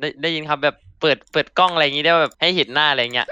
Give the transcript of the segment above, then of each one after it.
ได้ได้ยินครับแบบเปิดเปิดกล้องอะไรอย่างงี้ได้แบบให้เห็นหน้าอะไรเงี้ย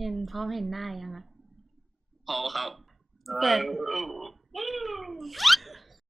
เห็นพร้อมเห็นหน้ายังอะพอครับเปิด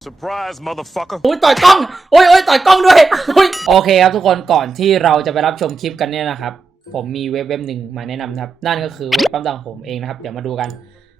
Surprise, motherfucker. อุ้ยต่อยกล้องโอ้ยโอ้ยต่อยกล้องด้วยอุ้ยโอเคครับทุกคนก่อนที่เราจะไปรับชมคลิปกันเนี่ยนะครับ ผมมีเว็บเว็บหนึ่งมาแนะนำนะครับ นั่นก็คือเว็บปั๊มตังค์ผมเองนะครับ เดี๋ยวมาดูกัน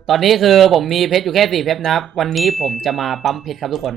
ตอนนี้คือผมมีเพชรอยู่แค่สี่เพชรนะครับ วันนี้ผมจะมาปั๊มเพชรครับทุกคน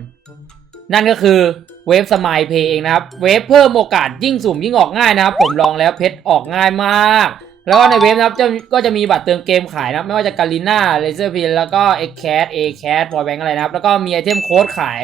นั่นก็คือเวฟสมายเพย์เองนะครับ เวฟเพิ่มโอกาสยิ่งสุ่มยิ่งออกง่ายนะครับ ผมลองแล้วเพชรออกง่ายมาก แล้วก็ในเว็บนะครับก็จะมีบัตรเติมเกมขายนะครับไม่ว่าจะการีน่าเลเซอร์พินแล้วก็เอ็กแคสเอแคสบอยแบงอะไรนะครับ แล้วก็มีไอเทมโค้ดขาย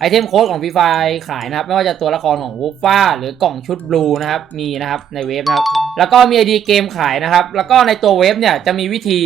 ไอเทมโค้ดของฟรีไฟขายนะครับ ไม่ว่าจะตัวละครของวูฟ้าหรือกล่องชุดบลูนะครับมีนะครับในเว็บนะครับ แล้วก็มีไอดีเกมขายนะครับ แล้วก็ในตัวเว็บเนี่ยจะมีวิธี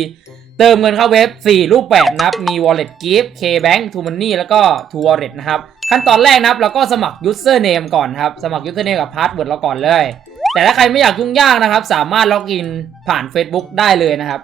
เติมเงินเข้าเว็บ 4 รูปแบบนะครับ มี wallet gift kbank to money แล้วก็ to wallet นะครับ ขั้นตอนแรกนะครับเราก็สมัคร username ก่อนครับสมัคร username กับ password เราก่อนเลย แต่ถ้าใครไม่อยากยุ่งยากนะครับ สามารถล็อกอินผ่าน Facebook ได้เลยนะครับ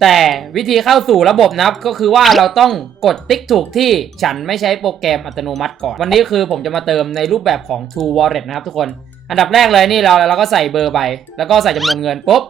แต่วิธีเข้าสู่ระบบนะครับก็คือว่าเราต้องกดติ๊กถูกที่ฉันไม่ใช้โปรแกรมอัตโนมัติก่อน วันนี้คือผมจะมาเติมในรูปแบบของ True Wallet นะครับทุกคน อันดับแรกเลยนี่เราเราก็ใส่เบอร์ไปแล้วก็ใส่จำนวนเงินปุ๊บ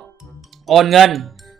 โอนเงิน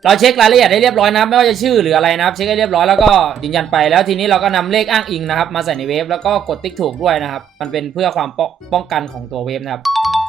เราเช็ครายละเอียดให้เรียบร้อยนะครับไม่ว่าจะชื่อหรืออะไรนะครับ เช็คให้เรียบร้อยแล้วก็ยืนยันไปแล้วทีนี้เราก็นำเลขอ้างอิงนะครับมาใส่ในเว็บแล้วก็กดติ๊กถูกด้วยนะครับ มันเป็นเพื่อความป้องกันของตัวเว็บนะครับ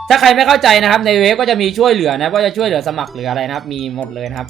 ถ้าใครไม่เข้าใจนะครับในเว็บก็จะมีช่วยเหลือนะว่าจะช่วยเหลือสมัครหรืออะไรนะครับ มีหมดเลยนะครับ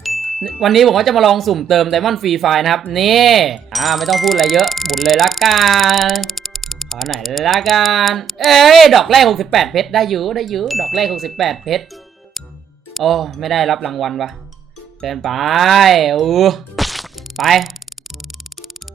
วันนี้ผมก็จะมาลองสุ่มเติม Diamond Free Fire นะครับนี่อ่าไม่ต้องพูดอะไรเยอะหมุนเลยละกันขอไหนอยละกันเอ้ยดอกแรก 68 เพชรได้อยู่ได้อยู่ดอกแรก 68 เพชรโอ้ไม่ได้รับรางวัลวะ เดินไปอู้ไป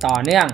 ต่อเนื่อง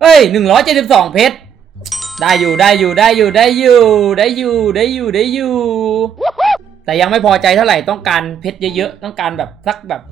เฮ้ย172เพชร ได้อยู่ได้อยู่ได้อยู่ได้อยู่ได้อยู่ได้อยู่ได้อยู่ แต่ยังไม่พอใจเท่าไหร่ต้องการเพชรเยอะๆ ต้องการแบบสักแบบ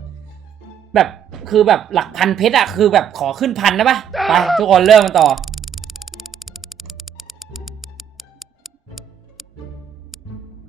แบบคือแบบหลักพันเพชรอะคือแบบขอขึ้นพันนะปะไปทุกคนเริ่มกันต่อ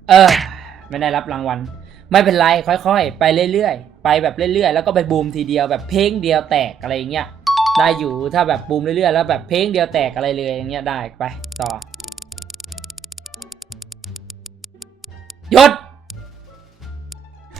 เออ ไม่ได้รับรางวัล ไม่เป็นไรค่อย ๆ ไปเรื่อยๆ ไปแบบเรื่อยๆ แล้วก็ไปบูมทีเดียวแบบเพลงเดียวแตกอะไรอย่างเงี้ยได้อยู่ถ้าแบบบูมเรื่อยๆ แล้วแบบเพลงเดียวแตกอะไรเลยอย่างเงี้ยได้ไปต่อยศ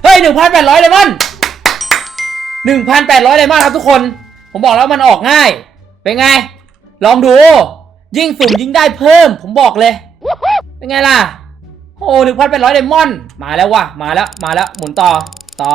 เฮ้ยหนึ่งพันแปดร้อยเลยมันหนึ่งพันแปดร้อยเลยมันครับทุกคน ผมบอกแล้วมันออกง่าย เป็นไง ลองดู ยิ่งสุ่มยิ่งได้เพิ่ม ผมบอกเลย เป็นไงล่ะ โอ้หนึ่งพันแปดร้อยไดมอน มาแล้วว่ะ มาแล้ว มาแล้ว หมุนต่อ ต่อ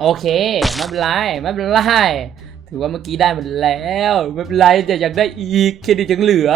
โอเค ไม่เป็นไร ไม่เป็นไร ถือว่าเมื่อกี้ได้มันแล้ว ไม่เป็นไรแต่อยากได้อีก เครดิตยังเหลือ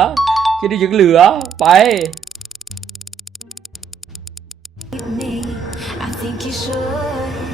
เครดิตยังเหลือ ไป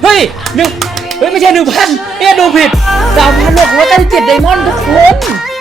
เฮ้ยหนึ่งเฮ้ย ไม่ใช่หนึ่งพันเนี่ยดูผิดสามพันหกร้อยเก้าสิบเจ็ดไดมอนด์ทุกคน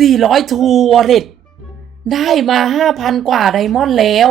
สี่ร้อยทูวอลเล็ตได้มาห้าพันกว่าไดมอนด์แล้ว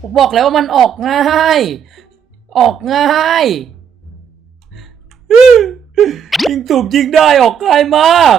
ผมบอกแล้วว่ามันออกง่าย ออกง่ายยิงสุ่มยิงได้ออกง่ายมาก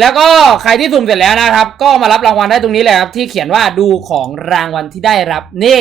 แล้วก็ใครที่สุ่มเสร็จแล้วนะครับ ก็มารับรางวัลได้ตรงนี้เลยครับ ที่เขียนว่าดูของรางวัลที่ได้รับนี่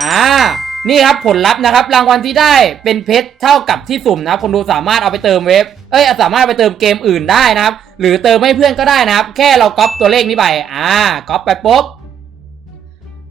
อ่า นี่ครับผลลัพธ์นะครับ รางวัลที่ได้เป็นเพชรเท่ากับที่สุ่มนะครับคนดูสามารถเอาไปเติมเว็บเอ้ยสามารถไปเติมเกมอื่นได้นะครับ หรือเติมให้เพื่อนก็ได้นะครับ แค่เราก๊อปตัวเลขนี้ไปอ่าก๊อปไปปุ๊บ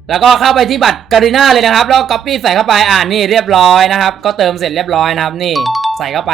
แล้วก็เข้าไปที่บัตรการีน่าเลยนะครับ แล้วก็ก๊อปปี้ใส่เข้าไปอ่านี่เรียบร้อยนะครับ ก็เติมเสร็จเรียบร้อยนะครับ นี่ใส่เข้าไป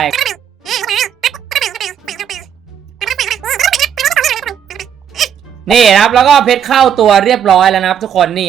นี่นะครับแล้วก็เพชรเข้าตัวเรียบร้อยแล้วนะครับ ทุกคนนี่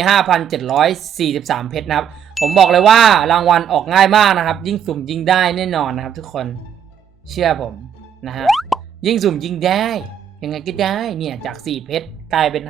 5,743 เพชรนะครับ ผมบอกเลยว่ารางวัลออกง่ายมากนะครับ ยิ่งสุ่มยิ่งได้แน่นอนนะครับ ทุกคนเชื่อผมนะฮะยิ่งสุ่มยิ่งได้ยังไงก็ได้เนี่ยจาก 4 เพชรกลายเป็น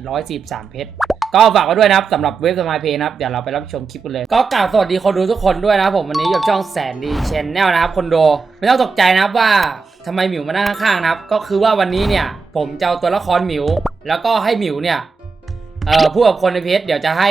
5,743 เพชรก็ฝากไว้ด้วยนะครับสำหรับเว็บสมายเพย์นะครับ เดี๋ยวเราไปรับชมคลิปกันเลย ก็กล่าวสวัสดีคนดูทุกคนด้วยนะครับผมวันนี้อยู่กับช่องแสนดีชแนลนะครับคนดูไม่ต้องตกใจนะครับว่าทำไมหมิวมานั่งข้างๆนะครับ ก็คือว่าวันนี้เนี่ย ผมจะเอาตัวละครหมิว แล้วก็ให้หมิวเนี่ยเอ่อพูดกับคนในเพจเดี๋ยวจะให้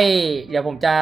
เดี๋ยวผมจะ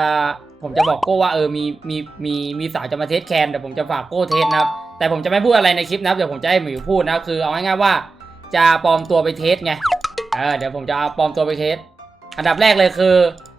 ผมจะบอกโก้ว่าเออมีมีมีมีสาวจะมาเทสแคนเดี๋ยวผมจะฝากโก้เทสนะครับ แต่ผมจะไม่พูดอะไรในคลิปนะครับเดี๋ยวผมจะให้หมิวพูดนะครับคือเอาง่ายๆว่าจะปลอมตัวไปเทสไงเออเดี๋ยวผมจะเอาปลอมตัวไปเทสอันดับแรกเลยคือ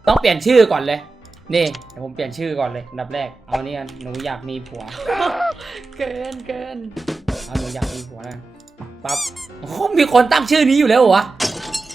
ต้องเปลี่ยนชื่อก่อนเลย นี่เดี๋ยวผมเปลี่ยนชื่อก่อนเลยอันดับแรกเอานี่กันหนูอยากมีผัว เกินเกินเอาหนูอยากมีผัวนะปั๊บโอ้โหมีคนตั้งชื่อนี้อยู่แล้วเหรอวะ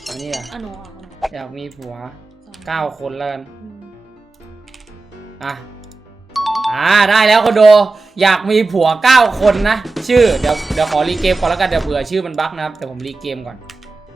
อันนี้อะเอาหนูออกหนูอยากมีผัวสองเก้าคนแล้วกันอืม อะอ่าได้แล้วคอนโดอยากมีผัว 9 คนนะ ชื่อเดี๋ยวเดี๋ยวขอรีเกมก่อนแล้วกันเดี๋ยวเผื่อชื่อมันบั๊กนะครับเดี๋ยวผมรีเกมก่อน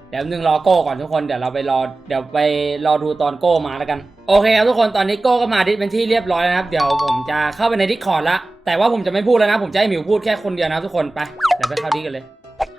เดี๋ยวหนึ่งรอโก้ก่อนทุกคนเดี๋ยวเราไปรอเดี๋ยวไปรอดูตอนโก้มาแล้วกันโอเคครับทุกคนตอนนี้โก้ก็มาดิสเป็นที่เรียบร้อยแล้วนะครับเดี๋ยวผมจะเข้าไปในดิสคอร์ดละแต่ว่าผมจะไม่พูดแล้วนะผมจะให้หมิวพูดแค่คนเดียวนะครับทุกคนไปเดี๋ยวไปเข้าดิสกันเลย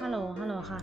ฮัลโหลฮัลโหลค่ะ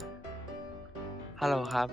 ฮัลโหลครับ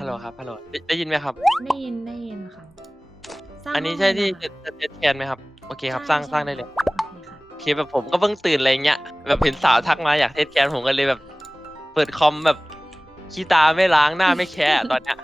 ฮัลโหลครับฮัลโหลได้ได้ยินไหมครับได้ยินได้ยินค่ะ สร้างอันนี้ห้งใช่ที่เลยจะจะเทสแคนไหมครับ โอเคครับสร้างใช่สร้างได้เลยโอเคค่ะโอเคแบบผมก็เพิ่งตื่นอะไรเงี้ยแบบเห็นสาวทักมาอยากเทสแคนผมก็เลยแบบ เปิดคอมแบบขี้ตาไม่ล้างหน้าไม่แคร์อะตอนเนี้ย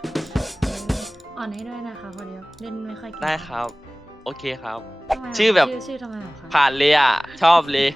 อ่อนให้ด้วยนะคะพอดีเล่นไม่ค่อยเก่งได้ครับ โอเคครับ ทำไมะชื่อแบบ ชื่อชื่อทำไมเหรอคะผ่านเลยอะชอบเลย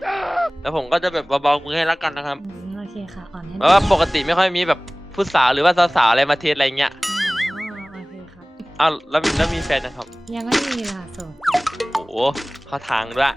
แล้วผมก็จะแบบเบาๆมือให้แล้วกันนะครับอืมโอเคค่ะอ่อนให้เพราะว่าปกติไม่ค่อยมีแบบผู้สาวหรือว่าสาวๆอะไรมาเทสอะไรเงี้ย อ้าวแล้วแล้วมีแฟนนะครับ ยังไม่มีล่ะโสดโอ้โหเข้าทางด้วย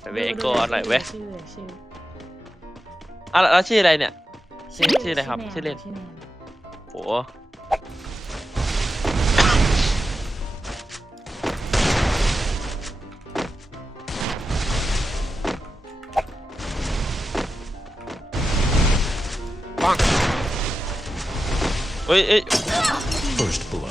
ไปเวโก้หน่อยเว้ยชื่อชื่ออ้าวแล้วแล้วชื่ออะไรเนี่ย ชื่อชื่ออะไรครับแนชื่อเล่นชื่อแนนโอ้โหปังเฮ้ยเอ้ย First blood.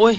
อุ้ย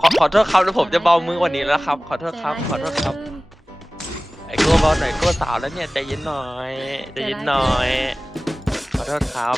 ขอขอโทษครับแล้วผมจะเบามือกว่านี้แล้วครับ ขอโทษครับ ขอโทษครับ ไอ้โก้เบาหน่อยโก้สาวแล้วเนี่ยใจเย็นหน่อยใจเย็นหน่อย ขอโทษครับ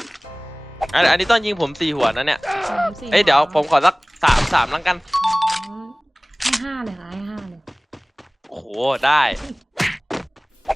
อันอันนี้ต้องยิงผมสี่หัวนะเนี่ย สามสี่เอ้ยเดี๋ยวผมขอสักสามสามแล้วกัน อืมให้ห้าเลยค่ะให้ห้าเลย โอ้โหได้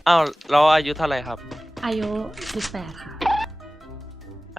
อ้าวเราอายุเท่าไหร่ครับ อายุสิบแปดค่ะ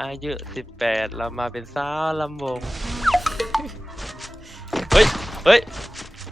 อายุสิบแปดเรามาเป็นสาวลำวงเฮ้ย เฮ้ย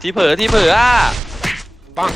ที่เผลอที่เผลออะปัง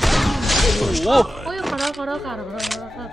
โอ้โหอุ้ยขอโทษขอโทษค่ะขอโทษขอโทษขอโทษ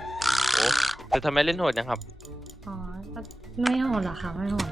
แต่ทำไมเล่นโหดจังครับ อ๋อ ไม่โหดเหรอคะไม่โหด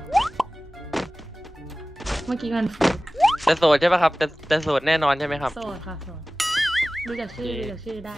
เมื่อกี้มันฟูดแต่โสดใช่ปะครับแต่แต่โสดแน่นอนใช่ไหมครับ โสดค่ะโสดดูจากชื่อโอเคดูจากชื่อได้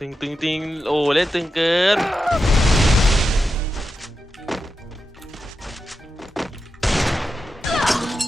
ตึงตึงตึงโอ้เล่นตึงเกิน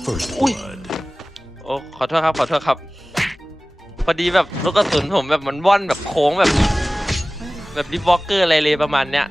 First Ui. blood. โอ้ขอโทษครับขอโทษครับ พอดีแบบลูกกระสุนผมแบบมันว่อนแบบโค้งแบบ แบบดิฟวอลเกอร์อะไรเลยประมาณเนี้ย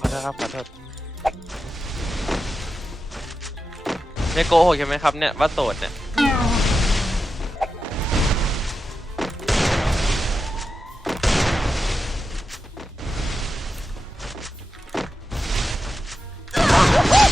ขอโทษครับขอโทษไม่โกหกใช่ไหมครับเนี่ยว่าโสดเนี่ย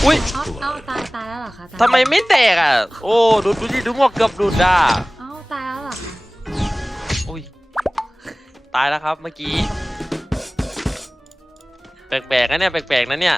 อุ้ยเอาเอาตายตายแล้วเหรอคะตายทำไมไม่แตกอะ โอ้ดูดูดิดูหมวกเกือบหลุดอะเอาตายแล้วเหรอคะอุ้ยตายแล้วครับเมื่อกี้ แปลกๆนะเนี่ยแปลกๆนะเนี่ย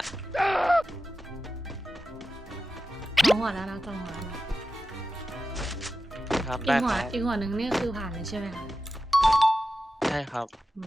สองหัวแล้วนะสองหัวแล้วนะครับอีได้กหัควรับอีกหัวหนึ่งนี่คือผ่านเลยใช่ไหมคะใช่ครับ อืม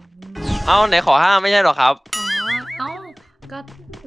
เอ้าไหนขอห้าไม่ใช่หรอครับ อ๋อเอ้าก็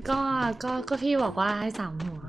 ก็ก็ก็พี่บอกว่าให้สามหัว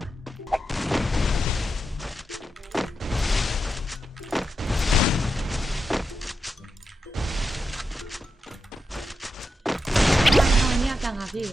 ทำไมเงียบจังคะพี่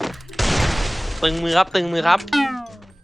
ตึงมือครับตึงมือครับ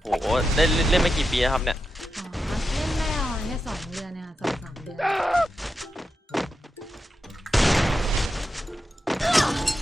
โหเล่นเล่นเล่นมากี่ปีแล้วครับเนี่ยอ๋อเล่นได้ประมาณแค่สองเดือนเนี่ยค่ะสองสามเดือน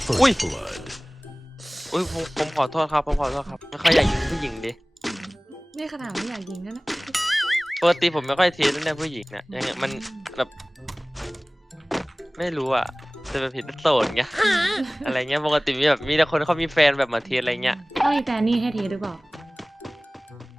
First Ui. blood. อุ้ยผมผมขอโทษครับผมขอโทษครับไม่ค่อยอยากยิงผู้หญิงดินี่ขนาดไม่อยากยิงนะนะปกติผมไม่ค่อยเทสเนี่ยผู้หญิงเนี่ยยังไงมันแบบ ไม่รู้อะจะเป็นผิดโสดไงอะไรเงี้ยปกติมีแบบมีแต่คนเขามีแฟนแบบมาเทสอะไรเงี้ยถ้ามีแฟนนี่ให้ทีหรือเปล่า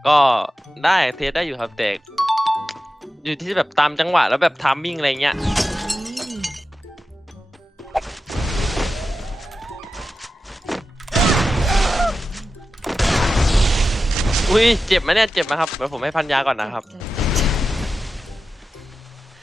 ก็ได้เทสได้อยู่ครับแต่อยู่ที่แบบตามจังหวะแล้วแบบทามมิ่งอะไรเงี้ย อุ้ยเจ็บไหมเนี่ยเจ็บไหมครับเดี๋ยวผมให้พันยาก่อนนะครับ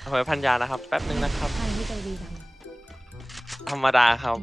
ทำไมพันยานะครับ แป๊บนึงนะครับ ใครที่ใจดีจังธรรมดาครับ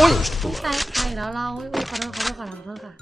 First ตาย blood. ตายแล้วเราอุ้ยอุ้ยขอโทษขอโทษขอโทษค่ะ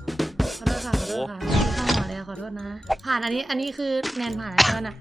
ขอโทษค่ะขอโทษค่ะที่เข้าหัวเลยอะขอโทษนะ ผ่านอันนี้อันนี้คือแนนผ่านแล้วเจ้าน่ะ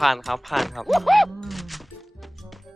ผ่านครับผ่านครับ อืม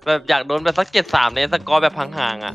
แบบอยากโดนแบบสักเจ็ดสามในสกอร์แบบห่างๆอะ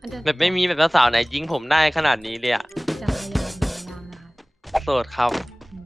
อันจะแบบไม่มีแบบสาวๆไหนยิงผมได้ขนาดนี้เลยอะ จะพยายามพยายามนะคะโสดครับ อืม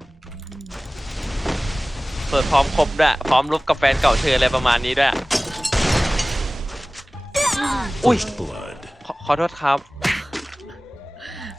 โสดพร้อมครบด้วย พร้อมรบกับแฟนเก่าเธออะไรประมาณนี้ด้วย อุ้ย First blood. ขอขอโทษครับ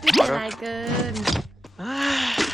ไม่เป็นไรเกิน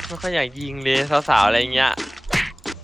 ไม่ค่อยอยากยิงเลยสาวๆอะไรเงี้ย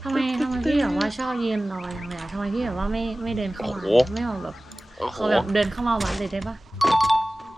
ทำไมทำไมพี่แบบว่าชอบยืนรออย่างเลยอะทำไมพี่แบบว่าไม่ไม่เดินเข้ามา โอ้โห ไม่เอาแบบโอ้โหขอแบบเดินเข้ามาวัดเลยได้ปะ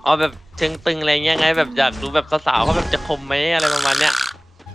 เอาแบบเชิงตึงอะไรเงี้ยไงแบบอยากรู้แบบสาวๆเขาแบบจะคมไหมอะไรประมาณเนี้ย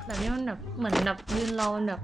แบบนี้มันแบบเหมือนแบบยืนรอมันแบบ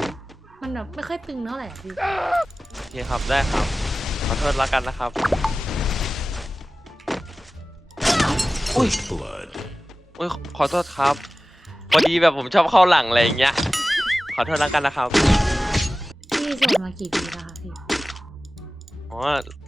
มันแบบไม่ค่อยตึงเท่าไหร่อะพี่โอเคครับได้ครับขอโทษแล้วกันนะครับ First blood. อุ้ยขอโทษครับพอดีแบบผมชอบเข้าหลังอะไรอย่างเงี้ยขอโทษแล้วกันนะครับ พี่โสดมากี่ปีแล้วคะพี่อ๋อ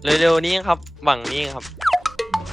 เร็วๆนี้ครับหวังนี้ครับ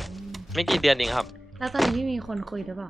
อืมไม่กี่เดือนเองครับ แล้วตอนนี้พี่มีคนคุยหรือเปล่า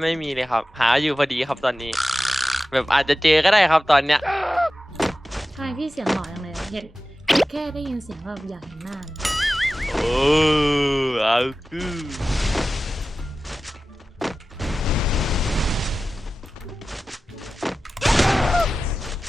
ไม่มีเลยครับ หาอยู่พอดีครับตอนนี้ แบบอาจจะเจอก็ได้ครับตอนเนี้ยทำไมพี่เสียงหล่อจังเลยอะเห็นเห็นแค่ได้ยินเสียงก็แบบอยากเห็นหน้าเลย โอ้เอาคือ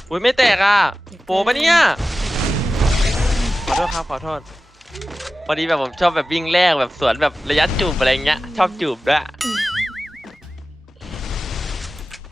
อุ้ยไม่แตกอะโปปะเนี่ยขอโทษครับขอโทษพอดีแบบผมชอบแบบวิ่งแรกแบบสวนแบบระยะจูบอะไรเงี้ย ชอบจูบด้วย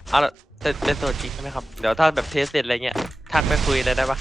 เอาละแต่เป็นโสดจริงใช่ไหมครับ เดี๋ยวถ้าแบบเทสเสร็จอะไรเงี้ยทักไปคุยเลยได้ปะ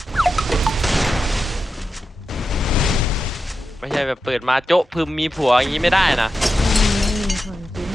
ไม่ใช่แบบเปิดมาโจ๊ะพึมมีผัวอย่างนี้ไม่ได้นะไม่มีคนจริง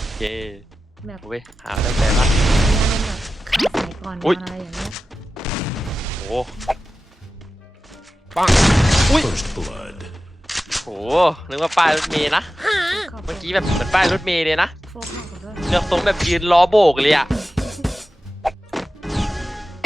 โอเคแบบ เว้ยหาได้แต่ละ สายก่อนนอุ๊อยนอะไรอย่างเงี้ยโอ้ปังอุ้ย First blood. โหนึกว่าป้ายรถเมย์นะขอบเมื่อกี้แบบเหมือนป้ายรถเมย์เลยนะโฟกัสขอโทษเลือกทรงแบบยืนล้อโบกเลยอะ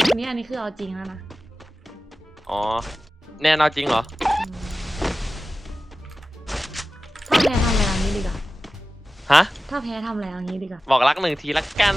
อันนี้อันนี้คือเอาจริงแล้วนะอ๋อ แน่นอนจริงเหรอ อืมถ้าแพ้ทำอะไรเอางี้ดีกว่าฮะ ถ้าแพ้ทำอะไรเอางี้ดีกว่าบอกรักหนึ่งทีละกัน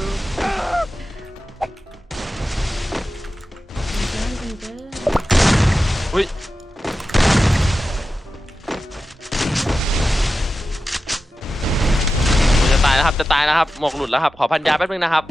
ายแล้วครับจะตายแล้วครับหมวกหลุดแล้วครับขอพันยาแป๊บนึงนะครับ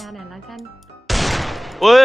ยาไหนอยละกันเฮ้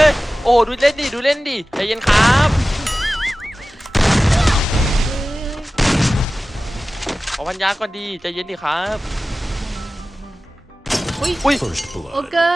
ยโอ้ดูเล่นดิดูเล่นดิใจเย็นครับเฮ้ยขอพันยาก่อนดีใจเย็นดิครับอุ้ยอุ้ย First โอ้ blood. เกิ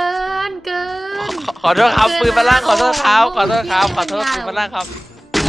นเกิน ขอขอโทษครับปืนมาล่างขอโทษครับขอโทษครับขอโทษปืนมาล่างครับ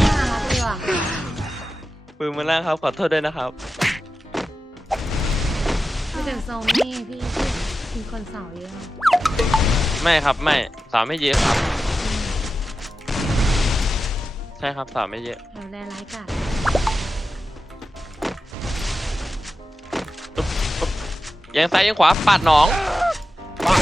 น่ารักเลยว่ะปืนมาล่างครับขอโทษด้วยนะครับ ไม่แต่ทรงนี่พี่พี่มีคนสาวเยอะมากไม่ครับไม่สาวไม่เยอะครับ ใช่ครับสาวไม่เยอะแถวแรร้ายกาจยังซ้ายยังขวาปาดหนอง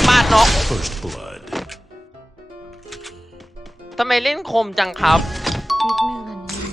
ปาดหนอง First blood. ทำไมเล่นคมจังครับ นิดนึงค่ะนิดนึง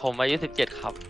ผมอายุสิบเจ็ดครับแบบ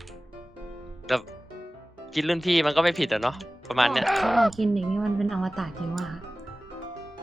กินรุ่นพี่มันก็ไม่ผิดอะเนาะประมาณเนี้ยเขาบอกกินเด็กนี่มันเป็นอวตารจริงว่ะ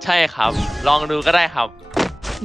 ใช่ครับ ลองดูก็ได้ครับ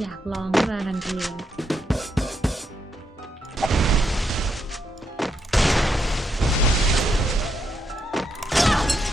อยากลองขึ้นมาทันทีเลย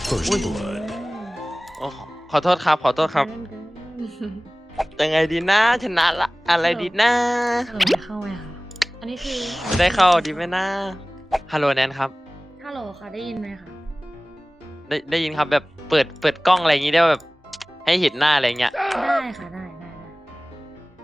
First อุ้ย blood. โอ้ขอโทษครับ ขอโทษครับเกินเกินยังไงดีนะชนะละอะไรดีนะฮัลโหลได้เข้าไหมคะอันนี้คือจะได้เข้าดีไหมนะฮัลโหลแนนครับ ฮัลโหลค่ะได้ยินไหมคะได้ได้ยินครับแบบเปิดเปิดกล้องอะไรอย่างงี้ได้ป่ะแบบให้เห็นหน้าอะไรเงี้ยได้ค่ะได้ได้ได้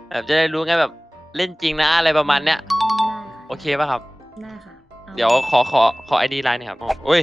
แบบจะได้รู้ไงแบบเล่นจริงนะอะไรประมาณเนี้ยได้ค่ะโอเคป่ะครับ ได้ค่ะอาเดี๋ยวขอขอขอไอดีไลน์หน่อยครับโอ้ย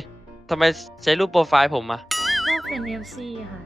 ทำไมใช้รูปโปรไฟล์ผมอะก็เป็น FC ค่ะ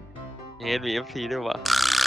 เฮ้ยมีเอฟซีด้วยวะ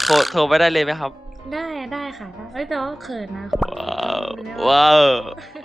โทรโทรไปได้เลยไหมครับ ได้ได้ค่ะได้เอ้ยแต่ว่าเขินนะขอว้าวไม่ได้ว้าว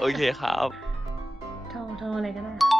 โอเคครับโทรโทรอะไรก็ได้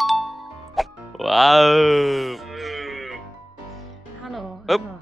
ว้าว ฮัลโหลปึ๊บฮัลโหล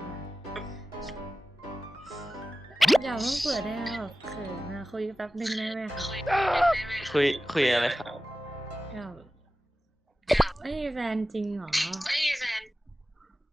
อย่าเพิ่งเปิดได้ไหมแบบเขินนะคุยแป๊บนึงได้ไหมคะคุยคุยอะไรครับแบบไม่มีแฟนจริงเหรอ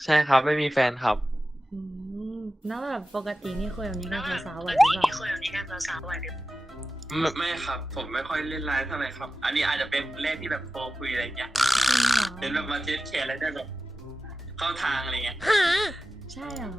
ใช่ครับไม่มีแฟนครับ อืมแล้วแบบปกตินี่คุยแบบนี้กับสาวๆไหวหรือเปล่าไม่ไม่ครับ ผมไม่ค่อยเล่นไลน์เท่าไหร่ครับ อันนี้อาจจะเป็นเลขที่แบบโทรคุยอะไรอย่างเงี้ยจริง เหรอเป็นแบบมาเทสแคร์อะไรได้แบบเข้าทางอะไรเงี้ย ใช่เหรอ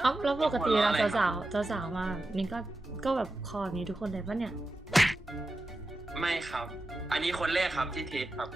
เอ้าแล้วปกติเราสาวๆสาวๆมาแบบนี่ก็ก็แบบคอแบบนี้ทุกคนเลยปะเนี่ย ไม่ครับ อันนี้คนแรกครับที่เทสครับ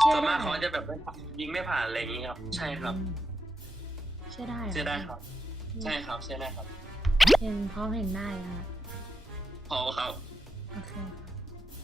เชื่อส่วนได้มากเขาจะแบบไม่ผ่านยิงไม่ผ่านอะไรอย่างงี้ครับ ใช่ครับอืมเชื่อได้หรเชื่อได้ครับ ใช่ครับเชื่อได้ครับเห็นพร้อมเห็นได้อะพอครับโอเค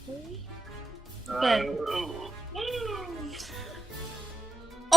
เฮ้ย เปิด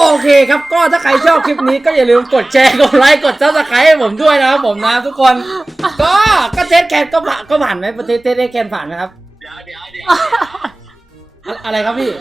โอเคครับก็ถ้าใครชอบคลิปนี้ก็อย่าลืมกดแชร์กดไลค์กดซับสไครต์ให้ผมด้วยนะครับผมนะทุกคน ก็ก็เทสแคนก็ผ่านก็ผ่านไหมเทสเทสแคนผ่านไหมครับ เดี๋ยวเดี๋ยวเดี๋ยวอะอะไรครับพี่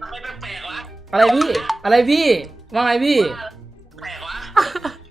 ทำไมแปลกๆวะอะไรพี่ อะไรพี่ว่าไงพี่ แปลกวะ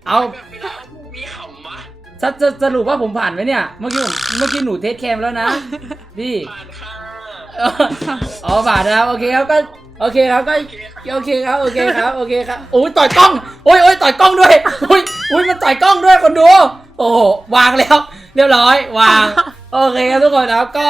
เอาแบบเวลาพูดมีขำวะสสสรุปว่าผมผ่านไหมเนี่ยเมื่อกี้ผมเมื่อกี้หนูเทสแคมแล้วนะพี่ ผ่านค่ะอ๋อผ่านนะครับโอเคครับก็ โอเคครับก็โอเคครับโอเคครับโอเคครับโอเคครับโอ้ยต่อยกล้องโอ้ยโอ้ยต่อยกล้องด้วยโอ้ยโอ้ยมันต่อยกล้องด้วยคนดูโอ้โหวางแล้ว เรียบร้อยวางโอเคครับทุกคนนะครับก็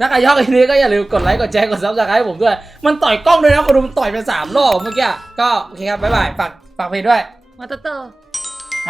ถ้าใครชอบคลิปนี้ก็อย่าลืมกดไลค์กดแชร์กดซับสไครต์ให้ผมด้วย มันต่อยกล้องด้วยนะคนดูมันต่อยไปสามรอบเมื่อกี้ก็โอเคครับบ๊ายบายฝากฝากเพจด้วยหัวโตโต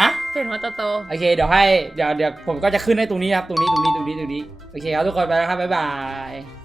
ฮะเห็นหัวโตโตโอเคเดี๋ยวให้เดี๋ยวเดี๋ยวผมก็จะขึ้นให้ตรงนี้ครับตรงนี้ตรงนี้ตรงนี้ตรงนี้โอเคครับทุกคนไปแล้วครับบ๊ายบาย